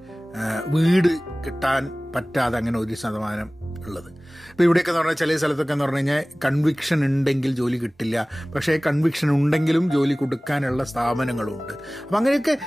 വീട് കിട്ടാൻ പറ്റാതെ അങ്ങനെ ഒരു ശതമാനം ഉള്ളത്. ഇപ്പോൾ ഇവിടെയൊക്കെ എന്ന് പറഞ്ഞാൽ ചില സ്ഥലത്തൊക്കെ എന്ന് പറഞ്ഞു കഴിഞ്ഞാൽ കൺവിക്ഷൻ ഉണ്ടെങ്കിൽ ജോലി കിട്ടില്ല. പക്ഷേ കൺവിക്ഷൻ ഉണ്ടെങ്കിലും ജോലി കൊടുക്കാനുള്ള സ്ഥാപനങ്ങളുണ്ട്. അപ്പം അങ്ങനെയൊക്കെ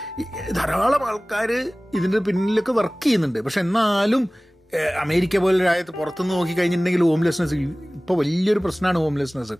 ധാരാളം ആൾക്കാർ ഇതിന്റെ പിന്നിലൊക്കെ വർക്ക് ചെയ്യുന്നുണ്ട്. പക്ഷെ എന്നാലും അമേരിക്ക പോലെ രാജ്യത്ത് പുറത്തുനിന്ന് നോക്കിക്കഴിഞ്ഞിട്ടുണ്ടെങ്കിൽ ഹോംലെസ്നെസ് ഇപ്പോൾ വലിയൊരു പ്രശ്നമാണ് ഹോംലെസ്നെസ്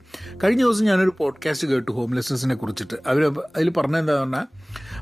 കഴിഞ്ഞ ദിവസം ഞാനൊരു പോഡ്കാസ്റ്റ് കേട്ടു ഹോംലെസ്നെസ്സിനെ കുറിച്ചിട്ട്. അവർ അതിൽ പറഞ്ഞത് എന്താ പറഞ്ഞാൽ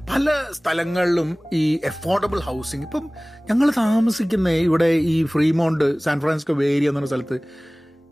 പല സ്ഥലങ്ങളിലും ഈ അഫോർഡബിൾ ഹൗസിങ് ഇപ്പം ഞങ്ങൾ താമസിക്കുന്ന ഇവിടെ ഈ ഫ്രീമോണ്ട് സാൻ ഫ്രാൻസിസ്കോ ഏരിയ എന്ന സ്ഥലത്ത്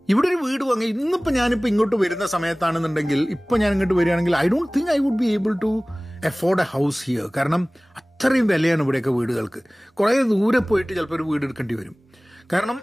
ഇവിടെ ഒരു വീട് വാങ്ങി ഇന്നിപ്പോൾ ഞാനിപ്പോൾ ഇങ്ങോട്ട് വരുന്ന സമയത്താണെന്നുണ്ടെങ്കിൽ ഇപ്പം ഞാൻ ഇങ്ങോട്ട് വരികയാണെങ്കിൽ I don't think I would be able to afford a house here കാരണം അത്രയും വിലയാണ് ഇവിടെയൊക്കെ വീടുകൾക്ക്. കുറേ ദൂരെ പോയിട്ട് ചിലപ്പോൾ ഒരു വീട് എടുക്കേണ്ടി വരും. കാരണം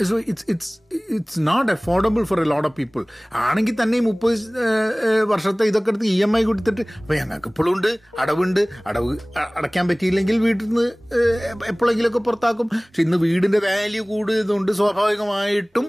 it's it's it's it's not affordable for a lot of people ആണെങ്കിൽ തന്നെ ഈ മുപ്പത് വർഷത്തെ ഇതൊക്കെ എടുത്ത് ഇ എം ഐ കൊടുത്തിട്ട് അപ്പോൾ ഞങ്ങൾക്ക് ഇപ്പോഴും ഉണ്ട് അടവുണ്ട്. അടവ് അടയ്ക്കാൻ പറ്റിയില്ലെങ്കിൽ വീട്ടിൽ നിന്ന് എപ്പോഴെങ്കിലുമൊക്കെ പുറത്താക്കും. പക്ഷെ ഇന്ന് വീടിന്റെ വാല്യൂ കൂടിയതുകൊണ്ട് സ്വാഭാവികമായിട്ടും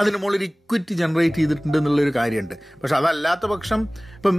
അതിന് മുകളിൽ ഇക്വിറ്റി ജനറേറ്റ് ചെയ്തിട്ടുണ്ട് എന്നുള്ളൊരു കാര്യമുണ്ട്. പക്ഷെ അതല്ലാത്ത പക്ഷം ഇപ്പം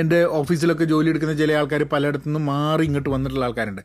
എന്റെ ഓഫീസിലൊക്കെ ജോലി എടുക്കുന്ന ചില ആൾക്കാർ പലയിടത്തു നിന്നും മാറി ഇങ്ങോട്ട് വന്നിട്ടുള്ള ആൾക്കാരുണ്ട്.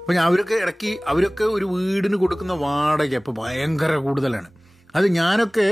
അപ്പം ഞാൻ അവരൊക്കെ ഇടയ്ക്ക് അവരൊക്കെ ഒരു വീടിന് കൊടുക്കുന്ന വാടക ഇപ്പോൾ ഭയങ്കര കൂടുതലാണ്. അത് ഞാനൊക്കെ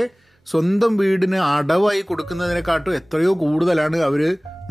സ്വന്തം വീടിന് അടവായി കൊടുക്കുന്നതിനെക്കാട്ടും എത്രയോ കൂടുതലാണ് അവർ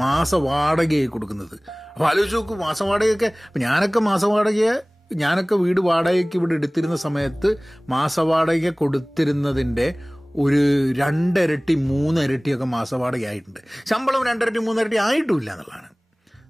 മാസ വാടകയായി കൊടുക്കുന്നത്. അപ്പോൾ ആലോചിച്ച് നോക്കും മാസ വാടകയൊക്കെ ഞാനൊക്കെ മാസ വാടകയെ ഞാനൊക്കെ വീട് വാടകയ്ക്ക് ഇവിടെ എടുത്തിരുന്ന സമയത്ത് മാസവാടക കൊടുത്തിരുന്നതിന്റെ ഒരു രണ്ടരട്ടി മൂന്നരട്ടിയൊക്കെ മാസവാടക ആയിട്ടുണ്ട് ശമ്പളം രണ്ടരട്ടി മൂന്നരട്ടി ആയിട്ടുമില്ല എന്നുള്ളതാണ്.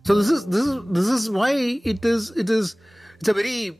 So this this this is why it is it is it's a very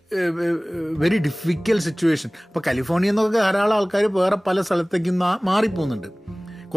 very difficult situation അപ്പോൾ കാലിഫോർണിയ എന്നൊക്കെ ധാരാളം ആൾക്കാർ വേറെ പല സ്ഥലത്തേക്കും മാറിപ്പോകുന്നുണ്ട്.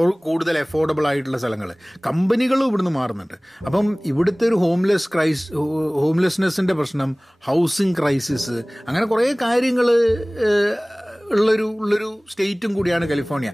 കൂടുതൽ എഫോർഡബിൾ ആയിട്ടുള്ള സ്ഥലങ്ങൾ കമ്പനികളും ഇവിടുന്ന് മാറുന്നുണ്ട്. അപ്പം ഇവിടുത്തെ ഒരു ഹോംലെസ് ക്രൈസ് ഹോംലെസ്നെസ്സിന്റെ പ്രശ്നം ഹൗസിംഗ് ക്രൈസിസ് അങ്ങനെ കുറേ കാര്യങ്ങൾ ഉള്ളൊരു ഉള്ളൊരു സ്റ്റേറ്റും കൂടിയാണ് കാലിഫോർണിയ.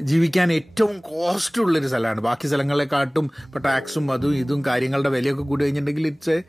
ജീവിക്കാൻ ഏറ്റവും കോസ്റ്റ് ഉള്ളൊരു സ്ഥലമാണ്. ബാക്കി സ്ഥലങ്ങളെക്കാട്ടും ഇപ്പോൾ ടാക്സും അതും ഇതും കാര്യങ്ങളുടെ വിലയൊക്കെ കൂടി കഴിഞ്ഞിട്ടുണ്ടെങ്കിൽ ഇറ്റ്സ്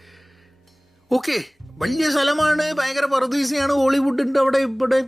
ഓക്കെ വലിയ സ്ഥലമാണ്. ഭയങ്കര പറദീസിയാണ്. ഹോളിവുഡ് ഉണ്ട് അവിടെ ഇവിടെ.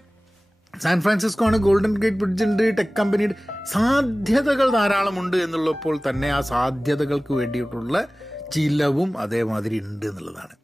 സാൻ ഫ്രാൻസിസ്കോ ആണ് ഗോൾഡൻ ഗേറ്റ് ബ്രിഡ്ജ് ഉണ്ട് ടെക് കമ്പനിയുടെ സാധ്യതകൾ ധാരാളമുണ്ട് എന്നുള്ളപ്പോൾ തന്നെ ആ സാധ്യതകൾക്ക് വേണ്ടിയിട്ടുള്ള ചിലവും അതേമാതിരി ഉണ്ട് എന്നുള്ളതാണ്.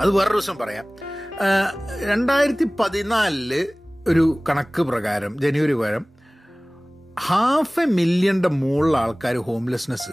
അത് വേറൊരു ദിവസം പറയാം. രണ്ടായിരത്തി പതിനാലിൽ ഒരു കണക്ക് പ്രകാരം ജനുവരി പ്രകാരം ഹാഫ് എ മില്യന്റെ മുകളിൽ ആൾക്കാർ ഹോംലെസ്നെസ്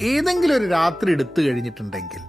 ഏതെങ്കിലും ഒരു രാത്രി എടുത്തു കഴിഞ്ഞിട്ടുണ്ടെങ്കിൽ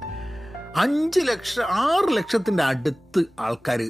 അഞ്ച് ലക്ഷം ആറ് ലക്ഷത്തിന്റെ അടുത്ത് ആൾക്കാർ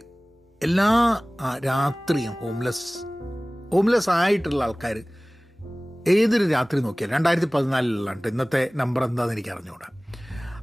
എല്ലാ രാത്രിയും ഹോംലെസ് ഹോംലെസ് ആയിട്ടുള്ള ആൾക്കാർ ഏതൊരു രാത്രി നോക്കിയാൽ രണ്ടായിരത്തി പതിനാലിലാണ് ഇന്നത്തെ നമ്പർ എന്താണെന്ന് എനിക്ക് അറിഞ്ഞുകൂടാ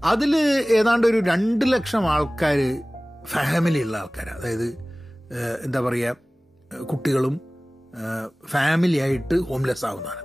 അതിൽ ഏതാണ്ട് ഒരു രണ്ട് ലക്ഷം ആൾക്കാർ ഫാമിലി ഉള്ള ആൾക്കാർ അതായത് എന്താ പറയുക കുട്ടികളും ഫാമിലി ആയിട്ട് ഹോംലെസ് ആവുന്നതാണ്.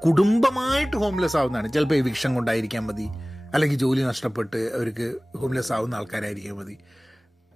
കുടുംബമായിട്ട് ഹോംലെസ് ആവുന്നതാണ്. ചിലപ്പോൾ ഈ വിഷം കൊണ്ടായിരിക്കാൻ മതി. അല്ലെങ്കിൽ ജോലി നഷ്ടപ്പെട്ട് അവർക്ക് ഹോംലെസ് ആവുന്ന ആൾക്കാരായിരിക്കാൻ മതി.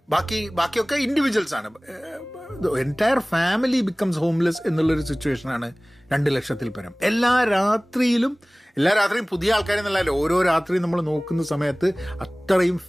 ബാക്കി ബാക്കിയൊക്കെ ഇൻഡിവിജ്വൽസ് ആണ്. എന്റയർ ഫാമിലി ബിക്കംസ് ഹോംലെസ് എന്നുള്ളൊരു സിറ്റുവേഷനാണ് രണ്ട് ലക്ഷത്തിൽ പരം. എല്ലാ രാത്രിയിലും എല്ലാ രാത്രിയും പുതിയ ആൾക്കാരെന്നല്ല ഓരോ രാത്രിയും നമ്മൾ നോക്കുന്ന സമയത്ത് അത്രയും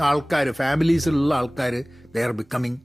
ആൾക്കാർ ഫാമിലീസിലുള്ള ആൾക്കാർ they are becoming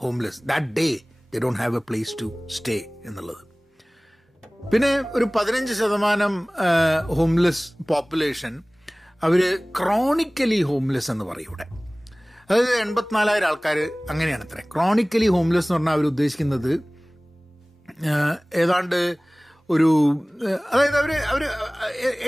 homeless that day they don't have a place to stay എന്നുള്ളത്. പിന്നെ ഒരു പതിനഞ്ച് ശതമാനം ഹോംലെസ് പോപ്പുലേഷൻ അവർ ക്രോണിക്കലി ഹോംലെസ് എന്ന് പറയും ഇവിടെ. അതായത് എൺപത്തിനാലായിരം ആൾക്കാർ അങ്ങനെയാണ് അത്ര ക്രോണിക്കലി ഹോംലെസ് എന്ന് പറഞ്ഞാൽ അവർ ഉദ്ദേശിക്കുന്നത് ഏതാണ്ട് ഒരു അതായത് അവർ അവർ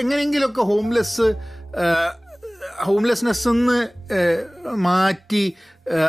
എങ്ങനെയെങ്കിലുമൊക്കെ ഹോംലെസ് ഹോംലെസ്നെസ് നിന്ന് മാറ്റി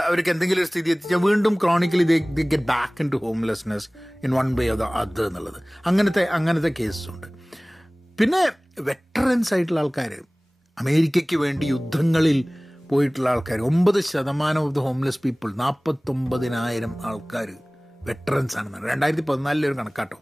അവർക്ക് എന്തെങ്കിലും ഒരു സ്ഥിതി എത്തിച്ചാൽ വീണ്ടും chronically they get back in to homelessness in one way of the അത് എന്നുള്ളത്. അങ്ങനത്തെ അങ്ങനത്തെ കേസസ് ഉണ്ട്. പിന്നെ വെറ്ററൻസ് ആയിട്ടുള്ള ആൾക്കാർ അമേരിക്കയ്ക്ക് വേണ്ടി യുദ്ധങ്ങളിൽ പോയിട്ടുള്ള ആൾക്കാർ ഒമ്പത് ശതമാനം ഓഫ് ദ ഹോംലെസ് പീപ്പിൾ നാൽപ്പത്തൊമ്പതിനായിരം ആൾക്കാർ വെറ്ററൻസ് ആണെന്ന് രണ്ടായിരത്തി പതിനാലിലെ ഒരു കണക്കാട്ടോ.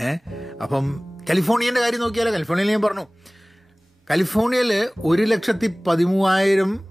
ഏ? അപ്പം കാലിഫോർണിയന്റെ കാര്യം നോക്കിയാലോ? കാലിഫോർണിയയിൽ ഞാൻ പറഞ്ഞു. കാലിഫോർണിയയിൽ ഒരു ലക്ഷത്തി പതിമൂവായിരം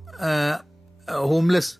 ഹോംലെസ്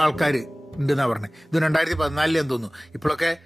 ആൾക്കാർ ഉണ്ടെന്നാണ് പറഞ്ഞത് ഇത് രണ്ടായിരത്തി പതിനാലിലെന്ന് തോന്നുന്നു. ഇപ്പോഴൊക്കെ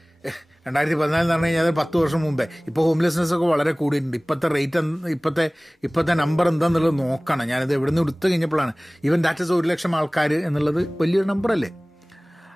രണ്ടായിരത്തി പതിനാലെന്ന് പറഞ്ഞു കഴിഞ്ഞാൽ പത്ത് വർഷം മുമ്പേ. ഇപ്പോൾ ഹോംലെസ്നെസ് ഒക്കെ വളരെ കൂടിയിട്ടുണ്ട്. ഇപ്പോഴത്തെ റേറ്റ് ഇപ്പോഴത്തെ ഇപ്പോഴത്തെ നമ്പർ എന്താണെന്നുള്ളത് നോക്കണം. ഞാനിത് എവിടെ നിന്ന് എടുത്തു കഴിഞ്ഞപ്പോഴാണ്. ഈവൻ ദാറ്റ് ഇസ് ഒരു ലക്ഷം ആൾക്കാർ എന്നുള്ളത് വലിയൊരു നമ്പറല്ലേ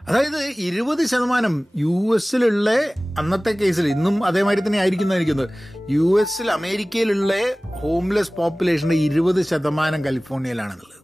അതായത് ഇരുപത് ശതമാനം യു എസിലുള്ള അന്നത്തെ കേസിൽ ഇന്നും അതേമാതിരി തന്നെ ആയിരിക്കുന്നതായിരിക്കുന്നത് യു എസിൽ അമേരിക്കയിലുള്ള ഹോംലെസ് പോപ്പുലേഷന്റെ ഇരുപത് ശതമാനം കാലിഫോർണിയയിലാണെന്നുള്ളത്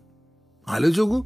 ആലോചിച്ച് നോക്കൂ.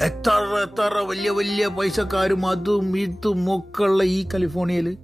എത്ര എത്ര വലിയ വലിയ പൈസക്കാരും അതും ഇതും ഒക്കെ ഉള്ള ഈ കാലിഫോർണിയയിൽ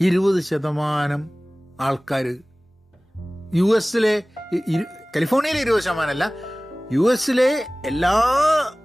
ഇരുപത് ശതമാനം ആൾക്കാർ യു എസിലെ കാലിഫോർണിയയിലെ ഇരുപത് ശതമാനമല്ല യു എസിലെ എല്ലാ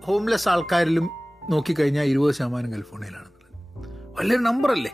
ഹോംലെസ് ആൾക്കാരിലും നോക്കിക്കഴിഞ്ഞാൽ ഇരുപത് ശതമാനം കാലിഫോർണിയയിലാണെന്നുള്ളത്. വലിയൊരു നമ്പറല്ലേ?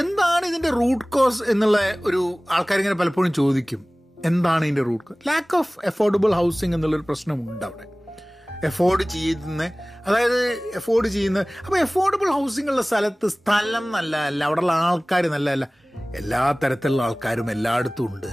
എന്താണ് ഇതിന്റെ റൂട്ട് കോസ് എന്നുള്ള ഒരു ആൾക്കാരിങ്ങനെ പലപ്പോഴും ചോദിക്കും. എന്താണ് ഇതിന്റെ root cause lack of affordable housing എന്നുള്ളൊരു പ്രശ്നമുണ്ട് അവിടെ. എഫോർഡ് ചെയ്യുന്ന അതായത് എഫോർഡ് ചെയ്യുന്ന അപ്പോൾ എഫോർഡബിൾ ഹൗസിങ്ങുള്ള സ്ഥലത്ത് സ്ഥലം നല്ലതല്ല അവിടെയുള്ള ആൾക്കാർ നല്ലതല്ല. എല്ലാ തരത്തിലുള്ള ആൾക്കാരും എല്ലായിടത്തും ഉണ്ട്.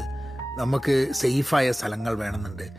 നമുക്ക് സേഫായ സ്ഥലങ്ങൾ വേണമെന്നുണ്ട്.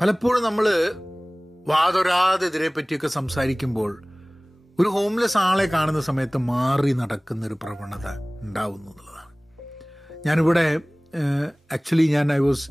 പലപ്പോഴും നമ്മൾ വാതൊരാതെ ഇതിനെ പറ്റിയൊക്കെ സംസാരിക്കുമ്പോൾ ഒരു ഹോംലെസ് ആളെ കാണുന്ന സമയത്ത് മാറി നടക്കുന്ന ഒരു പ്രവണത ഉണ്ടാവുന്നു എന്നുള്ളതാണ്. ഞാനിവിടെ ആക്ച്വലി ഞാൻ ഐ വാസ്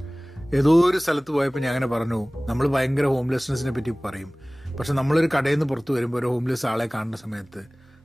ഏതോ ഒരു സ്ഥലത്ത് പോയപ്പോൾ ഞാൻ അങ്ങനെ പറഞ്ഞു നമ്മൾ ഭയങ്കര ഹോംലെസ്നെസ്സിനെ പറ്റി പറയും. പക്ഷെ നമ്മളൊരു കടയിൽ നിന്ന് പുറത്ത് വരുമ്പോൾ ഒരു ഹോംലെസ് ആളെ കാണുന്ന സമയത്ത്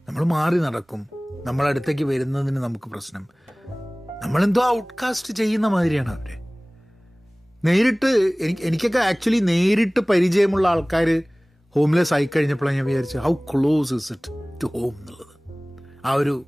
നമ്മൾ മാറി നടക്കും. നമ്മളടുത്തേക്ക് വരുന്നതിന് നമുക്ക് പ്രശ്നം. നമ്മളെന്തോ ഔട്ട്കാസ്റ്റ് ചെയ്യുന്ന മാതിരിയാണ് അവരെ. നേരിട്ട് എനിക്ക് എനിക്കൊക്കെ ആക്ച്വലി നേരിട്ട് പരിചയമുള്ള ആൾക്കാർ ഹോംലെസ് ആയി കഴിഞ്ഞപ്പോഴാണ് ഞാൻ വിചാരിച്ചത് how close is it to home എന്നുള്ളത്. ആ ഒരു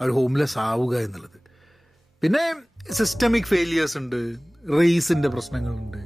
ആ ഒരു ഹോംലെസ് ആവുക എന്നുള്ളത്. പിന്നെ സിസ്റ്റമിക് ഫെയിലിയേഴ്സ് ഉണ്ട്. റേസിന്റെ പ്രശ്നങ്ങളുണ്ട്.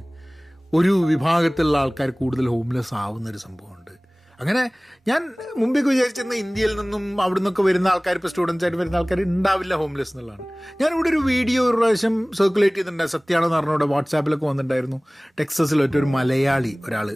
ഒരു വിഭാഗത്തിലുള്ള ആൾക്കാർ കൂടുതൽ ഹോംലെസ് ആവുന്ന ഒരു സംഭവമുണ്ട്. അങ്ങനെ ഞാൻ മുമ്പേക്ക് വിചാരിച്ചിരുന്ന ഇന്ത്യയിൽ നിന്നും അവിടെ നിന്നൊക്കെ വരുന്ന ആൾക്കാർ ഇപ്പോൾ സ്റ്റുഡൻസ് ആയിട്ട് വരുന്ന ആൾക്കാർ ഉണ്ടാവില്ല ഹോംലെസ് എന്നുള്ളതാണ്. ഞാനിവിടെ ഒരു വീഡിയോ ഒരു പ്രാവശ്യം സർക്കുലേറ്റ് ചെയ്തിട്ടുണ്ട്. സത്യാണെന്ന് പറഞ്ഞോടെ വാട്സാപ്പിലൊക്കെ വന്നിട്ടുണ്ടായിരുന്നു. ടെക്സസിൽ ഒരു മലയാളി ഒരാൾ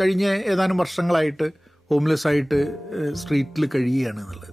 കഴിഞ്ഞ ഏതാനും വർഷങ്ങളായിട്ട് ഹോംലെസ് ആയിട്ട് സ്ട്രീറ്റിൽ കഴിയുകയാണ് എന്നുള്ളത്.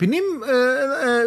പിന്നെയും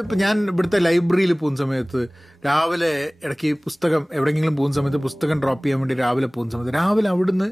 ഇപ്പം ഞാൻ ഇവിടുത്തെ ലൈബ്രറിയിൽ പോകുന്ന സമയത്ത് രാവിലെ ഇടയ്ക്ക് പുസ്തകം എവിടെയെങ്കിലും പോകുന്ന സമയത്ത് പുസ്തകം ഡ്രോപ്പ് ചെയ്യാൻ വേണ്ടി രാവിലെ പോകുന്ന സമയത്ത് രാവിലെ അവിടുന്ന്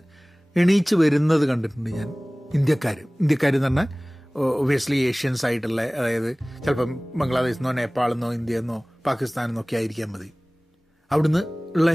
എണീച്ച് വരുന്നത് കണ്ടിട്ടുണ്ട് ഞാൻ. ഇന്ത്യക്കാർ ഇന്ത്യക്കാർ പറഞ്ഞാൽ ഒബിയസ്ലി ഏഷ്യൻസ് ആയിട്ടുള്ള അതായത് ചിലപ്പം ബംഗ്ലാദേശിൽ നിന്നോ നേപ്പാളിൽ നിന്നോ ഇന്ത്യയിൽ നിന്നോ പാകിസ്ഥാനിൽ നിന്നൊക്കെ ആയിരിക്കാൻ മതി. അവിടുന്ന് ഉള്ള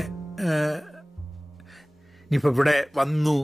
ഇനിയിപ്പോൾ ഇവിടെ വന്നു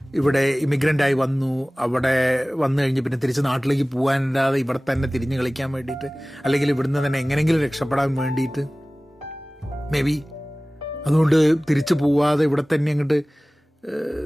ഇവിടെ ഇമിഗ്രന്റായി വന്നു അവിടെ വന്നു കഴിഞ്ഞ് പിന്നെ തിരിച്ച് നാട്ടിലേക്ക് പോകാനില്ലാതെ ഇവിടെ തന്നെ തിരിഞ്ഞ് കളിക്കാൻ വേണ്ടിയിട്ട് അല്ലെങ്കിൽ ഇവിടുന്ന് തന്നെ എങ്ങനെയെങ്കിലും രക്ഷപ്പെടാൻ വേണ്ടിയിട്ട് മേ ബി അതുകൊണ്ട് തിരിച്ചു പോവാതെ ഇവിടെ തന്നെ അങ്ങോട്ട്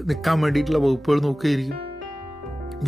നിൽക്കാൻ വേണ്ടിയിട്ടുള്ള വകുപ്പുകൾ നോക്കുകയായിരിക്കും.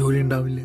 ജോലി ഉണ്ടാവില്ല.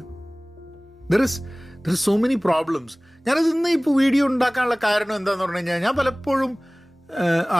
There is there is so many problems ഞാനത് ഇന്ന് ഇപ്പോൾ വീഡിയോ ഉണ്ടാക്കാനുള്ള കാരണം എന്താണെന്ന് പറഞ്ഞു കഴിഞ്ഞാൽ ഞാൻ പലപ്പോഴും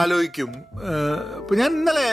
ആലോചിക്കും. ഇപ്പം ഞാൻ ഇന്നലെ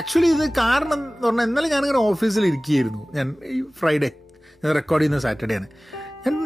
ആക്ച്വലി ഇത് കാരണം എന്ന് പറഞ്ഞാൽ ഇന്നലെ ഞാനിങ്ങനെ ഓഫീസിൽ ഇരിക്കുകയായിരുന്നു. ഞാൻ ഈ ഫ്രൈഡേ ഞാൻ റെക്കോർഡ് ചെയ്യുന്ന സാറ്റർഡേ ആണ്. ഞാൻ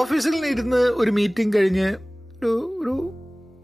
ഓഫീസിൽ ഇരുന്ന് ഒരു മീറ്റിംഗ് കഴിഞ്ഞ് ഒരു ഒരു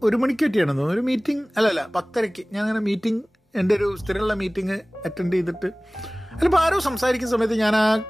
ഒരു മണിക്ക് പറ്റിയാണെന്ന് തോന്നുന്നു. ഒരു മീറ്റിംഗ് അല്ലല്ല പത്തരയ്ക്ക്. ഞാൻ അങ്ങനെ മീറ്റിംഗ് എന്റെ ഒരു സ്ഥിരമുള്ള മീറ്റിംഗ് അറ്റൻഡ് ചെയ്തിട്ട് അതിലിപ്പോൾ ആരോ സംസാരിക്കുന്ന സമയത്ത് ഞാൻ ആ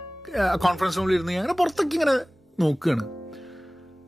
കോൺഫറൻസ് റൂമിൽ ഇരുന്ന് അങ്ങനെ പുറത്തേക്ക് ഇങ്ങനെ നോക്കുകയാണ്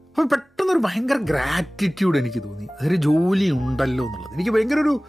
അപ്പോൾ പെട്ടെന്നൊരു ഭയങ്കര ഗ്രാറ്റിറ്റ്യൂഡ് എനിക്ക് തോന്നി. അതൊരു ജോലി ഉണ്ടല്ലോ എന്നുള്ളത്. എനിക്ക് ഭയങ്കര ഒരു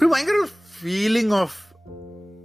ഒരു ഭയങ്കര ഒരു feeling of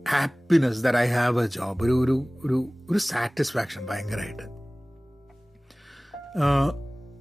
happiness that I have a job ഒരു ഒരു ഒരു സാറ്റിസ്ഫാക്ഷൻ ഭയങ്കരമായിട്ട്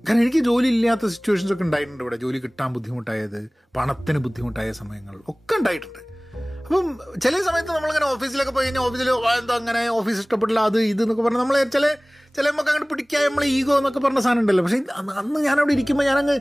കാരണം എനിക്ക് ജോലി ഇല്ലാത്ത സിറ്റുവേഷൻസ് ഒക്കെ ഉണ്ടായിട്ടുണ്ട് ഇവിടെ. ജോലി കിട്ടാൻ ബുദ്ധിമുട്ടായത് പണത്തിന് ബുദ്ധിമുട്ടായ സമയങ്ങൾ ഒക്കെ ഉണ്ടായിട്ടുണ്ട്. അപ്പം ചില സമയത്ത് നമ്മളിങ്ങനെ ഓഫീസിലൊക്കെ പോയി കഴിഞ്ഞാൽ ഓഫീസിൽ എന്താ അങ്ങനെ ഓഫീസ് ഇഷ്ടപ്പെട്ടില്ല അത് ഇത് എന്നൊക്കെ പറഞ്ഞാൽ നമ്മളെ ചില ചില നമുക്ക് അങ്ങോട്ട് പിടിക്കാൻ നമ്മളെ ഈഗോ എന്നൊക്കെ പറഞ്ഞ സാധനം ഉണ്ടല്ലോ. പക്ഷേ അന്ന് ഞാനവിടെ ഇരിക്കുമ്പോൾ ഞാനങ്ങ്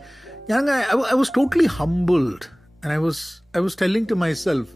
ഞാനങ്ങ് I was totally humbled and I was I was telling to myself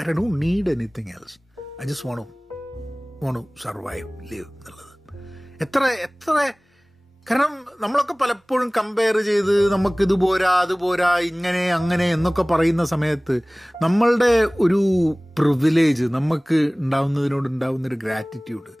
I don't need anything else I just wanna wanna survive live എന്നുള്ളത്. എത്ര എത്ര കാരണം നമ്മളൊക്കെ പലപ്പോഴും കമ്പയർ ചെയ്ത് നമുക്കിത് പോരാ അത് പോരാ ഇങ്ങനെ അങ്ങനെ എന്നൊക്കെ പറയുന്ന സമയത്ത് നമ്മളുടെ ഒരു പ്രിവിലേജ് നമുക്ക് ഉണ്ടാവുന്നതിനോട് ഉണ്ടാവുന്ന ഒരു ഗ്രാറ്റിറ്റ്യൂഡ്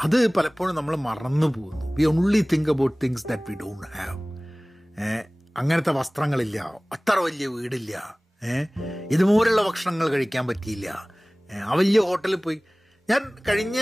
അത് പലപ്പോഴും നമ്മൾ മറന്നു പോകുന്നു. We only think about things that we don't have അങ്ങനത്തെ വസ്ത്രങ്ങളില്ല അത്ര വലിയ വീടില്ല. ഇതുപോലുള്ള ഭക്ഷണങ്ങൾ കഴിക്കാൻ പറ്റിയില്ല. ആ വലിയ ഹോട്ടലിൽ പോയി. ഞാൻ കഴിഞ്ഞ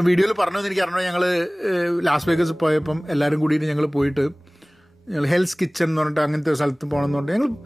വീഡിയോയിൽ പറഞ്ഞതെന്ന് എനിക്ക് അറിഞ്ഞോ ഞങ്ങൾ ലാസ് വേഗസ് പോയപ്പം എല്ലാവരും കൂടിയിട്ട് ഞങ്ങൾ പോയിട്ട് ഞങ്ങൾ ഹെൽസ് കിച്ചൺ എന്ന് പറഞ്ഞിട്ട് അങ്ങനത്തെ ഒരു സ്ഥലത്ത് പോകണമെന്ന് പറഞ്ഞിട്ട് ഞങ്ങൾ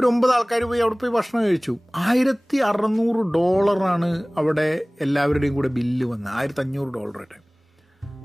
ഒരു ഒമ്പത് ആൾക്കാർ പോയി അവിടെ പോയി ഭക്ഷണം കഴിച്ചു. ആയിരത്തി അറുന്നൂറ് ഡോളറാണ് അവിടെ എല്ലാവരുടെയും കൂടെ ബില്ല് വന്നത്. ആയിരത്തി അഞ്ഞൂറ് ഡോളറായിട്ട്.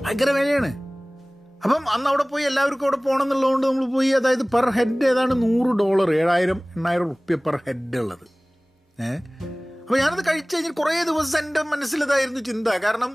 ഭയങ്കര വിലയാണ്. അപ്പം അന്ന് അവിടെ പോയി എല്ലാവർക്കും അവിടെ പോകണം എന്നുള്ളതുകൊണ്ട് നമ്മൾ പോയി. അതായത് പെർ ഹെഡ് ഏതാണ് നൂറ് ഡോളർ. ഏഴായിരം എണ്ണായിരം റുപ്യ പെർ ഹെഡ് ഉള്ളത്. ഏഹ്? അപ്പോൾ ഞാനത് കഴിച്ചു കഴിഞ്ഞാൽ കുറേ ദിവസം എന്റെ മനസ്സിലതായിരുന്നു ചിന്ത. കാരണം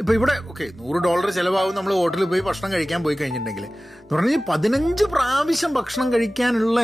ഇപ്പോൾ ഇവിടെ ഓക്കെ നൂറ് ഡോളർ ചിലവാകും നമ്മൾ ഹോട്ടലിൽ പോയി ഭക്ഷണം കഴിക്കാൻ പോയി കഴിഞ്ഞിട്ടുണ്ടെങ്കിൽ എന്ന് പറഞ്ഞാൽ പതിനഞ്ച് പ്രാവശ്യം ഭക്ഷണം കഴിക്കാനുള്ള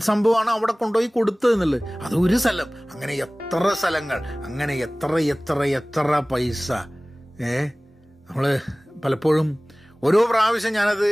സംഭവമാണ് അവിടെ കൊണ്ടുപോയി കൊടുത്തതെന്നുള്ളത്. അത് ഒരു സ്ഥലം. അങ്ങനെ എത്ര സ്ഥലങ്ങൾ അങ്ങനെ എത്ര എത്ര എത്ര പൈസ. ഏ നമ്മൾ പലപ്പോഴും ഓരോ പ്രാവശ്യം ഞാനത്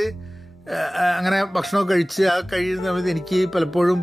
അങ്ങനെ ഭക്ഷണമൊക്കെ കഴിച്ച് ആ കഴിയുന്ന എനിക്ക് പലപ്പോഴും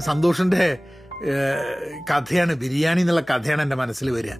സന്തോഷിന്റെ കഥയാണ് ബിരിയാണി എന്നുള്ള കഥയാണ് എന്റെ മനസ്സിൽ വരിക.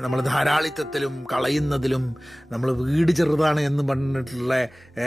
നമ്മൾ ധാരാളിത്തത്തിലും കളയുന്നതിലും നമ്മൾ വീട് ചെറുതാണ് എന്ന് പറഞ്ഞിട്ടുള്ള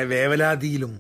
വേവലാതിയിലും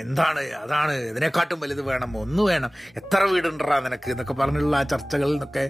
എന്താണ് അതാണ് ഇതിനെക്കാട്ടും വലുത് വേണം ഒന്ന് വേണം എത്ര വീടുണ്ടാ നിനക്ക് എന്നൊക്കെ പറഞ്ഞിട്ടുള്ള ആ ചർച്ചകളിൽ നിന്നൊക്കെ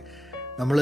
നമ്മൾ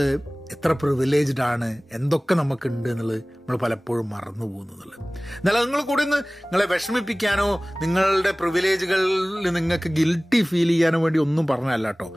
എത്ര പ്രിവിലേജ്ഡ് ആണ് എന്തൊക്കെ നമുക്കുണ്ട് എന്നുള്ളത് നമ്മൾ പലപ്പോഴും മറന്നു പോകുന്നുള്ളത് എന്നാൽ നിങ്ങൾ കൂടി ഒന്ന് നിങ്ങളെ വിഷമിപ്പിക്കാനോ നിങ്ങളുടെ പ്രിവിലേജുകളിൽ നിങ്ങൾക്ക് ഗിൽട്ടി ഫീൽ ചെയ്യാനോ വേണ്ടി ഒന്നും പറഞ്ഞല്ല കേട്ടോ.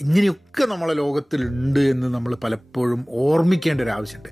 ഇങ്ങനെയൊക്കെ നമ്മളെ ലോകത്തിലുണ്ട് എന്ന് നമ്മൾ പലപ്പോഴും ഓർമ്മിക്കേണ്ട ഒരു ആവശ്യമുണ്ട്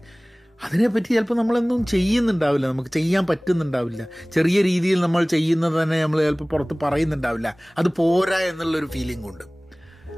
അതിനെപ്പറ്റി ചിലപ്പോൾ നമ്മളൊന്നും ചെയ്യുന്നുണ്ടാവില്ല. നമുക്ക് ചെയ്യാൻ പറ്റുന്നുണ്ടാവില്ല. ചെറിയ രീതിയിൽ നമ്മൾ ചെയ്യുന്നത് തന്നെ നമ്മൾ ചിലപ്പോൾ പുറത്ത് പറയുന്നുണ്ടാവില്ല. അത് പോരാ എന്നുള്ളൊരു ഫീലിംഗ് ഉണ്ട്.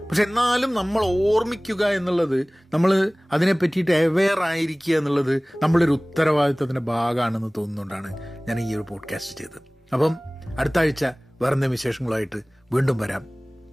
പക്ഷെ എന്നാലും നമ്മൾ ഓർമ്മിക്കുക എന്നുള്ളത് നമ്മൾ അതിനെ പറ്റിയിട്ട് അവെയർ ആയിരിക്കുക എന്നുള്ളത് നമ്മളൊരു ഉത്തരവാദിത്വത്തിന്റെ ഭാഗമാണെന്ന് തോന്നുന്നുകൊണ്ടാണ് ഞാൻ ഈ ഒരു പോഡ്കാസ്റ്റ് ചെയ്തത്. അപ്പം അടുത്ത ആഴ്ച വേറെന്തെങ്കിലും വിശേഷങ്ങളായിട്ട് വീണ്ടും വരാം.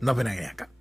നവനായാക്കാം